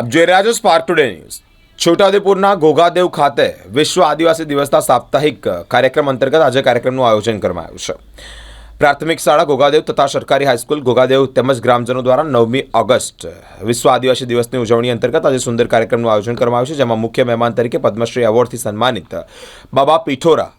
આપ જોઈ રહ્યા છો સ્પાર્ક ટુડે ન્યૂઝ છોટાઉદેપુરના ઘોઘાદેવ ખાતે વિશ્વ આદિવાસી દિવસના સાપ્તાહિક કાર્યક્રમ અંતર્ગત આજે કાર્યક્રમનું આયોજન કરવામાં આવ્યું છે. પ્રાથમિક શાળા ઘોઘાદેવ તથા સરકારી હાઈસ્કૂલ ઘોઘાદેવ તેમજ ગ્રામજનો દ્વારા નવમી ઓગસ્ટ વિશ્વ આદિવાસી દિવસની ઉજવણી અંતર્ગત આજે સુંદર કાર્યક્રમનું આયોજન કરવામાં આવ્યું છે, જેમાં મુખ્ય મહેમાન તરીકે પદ્મશ્રી એવોર્ડથી સન્માનિત બાબા પીઠોરા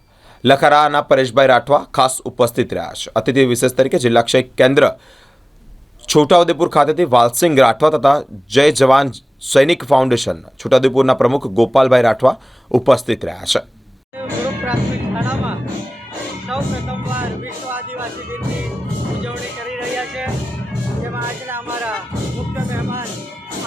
લખરાના પરેશભાઈ રાઠવા ખાસ ઉપસ્થિત રહ્યા છે. અતિથિ વિશેષ તરીકે જિલ્લા ક્ષય કેન્દ્ર છોટાઉદેપુર ખાતેથી વાલસિંગ રાઠવા તથા જય જવાન સૈનિક ફાઉન્ડેશન, છોટાઉદેપુરના પ્રમુખ ગોપાલભાઈ રાઠવા ઉપસ્થિત રહ્યા છે.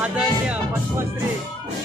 આદરણીય પદ્મશ્રી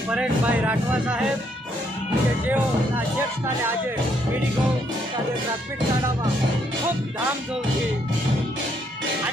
પરેશભાઈ રાઠવા સાહેબ, કે જેઓ અધ્યક્ષ સ્થાને આજે મીડિગો સાથે પ્રાથમિક શાળામાં ખૂબ ધામધૂમથી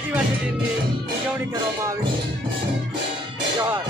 આદિવાસી દિનની ઉજવણી કરવામાં આવી છે. જવાહર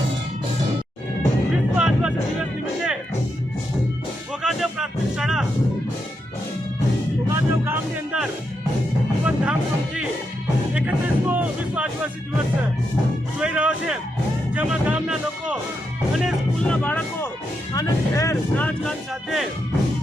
વિશ્વ આદિવાસી દિવસ નિમિત્તે ગોગાદેવ પ્રાથમિક શાળા ગોગાદેવ ગામની અંદર ખૂબ જ ધામધૂમથી એકત્રીસમો વિશ્વ આદિવાસી દિવસ જોઈ રહ્યો છે. જેમાં ગામના લોકો અને સ્કૂલના બાળકો આનંદ ઘેર નાચ ગાન સાથે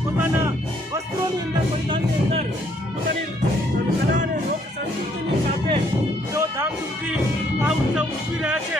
પોતાના વસ્ત્રોની અંદર પરિધાનની આ ઉત્સવ ઉજવી રહ્યા છે.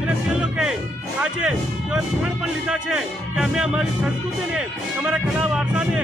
અને તે લોકોએ આજે તેઓ પણ પણ લીધા છે કે અમે અમારી સંસ્કૃતિને અમારા કલા વારસાને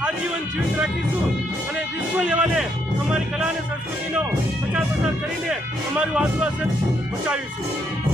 આજીવન જીવિત રાખીશું અને વિશ્વ લેવલે અમારી કલા અને સંસ્કૃતિનો પ્રચાર પ્રસાર કરીને અમારું આદિવાસી બચાવીશું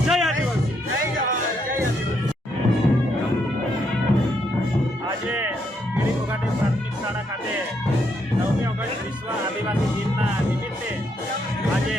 જય આદિવાસી. આજે ગીરી ગોગાટી પ્રાથમિક શાળા ખાતે નવમી ઓગસ્ટ વિશ્વ આદિવાસી દિનના નિમિત્તે આજે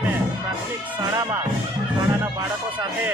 મળીને પ્રાથમિક શાળામાં શાળાના બાળકો સાથે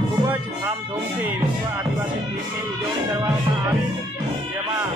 ખૂબ જ ધામધૂમથી વિશ્વ આદિવાસી દિનની ઉજવણી કરવામાં આવી. જેમાં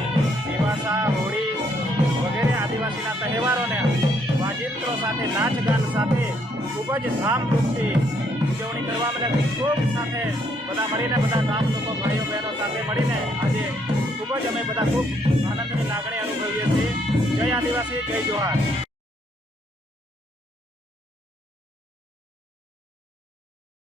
દિવાસા, હોળી વગેરે આદિવાસીના તહેવારોને વાજિંત્રો સાથે નાચ ગાન સાથે ખૂબ જ ધામધૂમથી ઉજવણી કરવામાં અને ખૂબ સાથે બધા મળીને, બધા ગામ લોકો, ભાઈઓ, બહેનો સાથે મળીને આજે ખૂબ જ અમે બધા ખૂબ આનંદની લાગણી અનુભવીએ છીએ. જય આદિવાસી, જય જોહાર.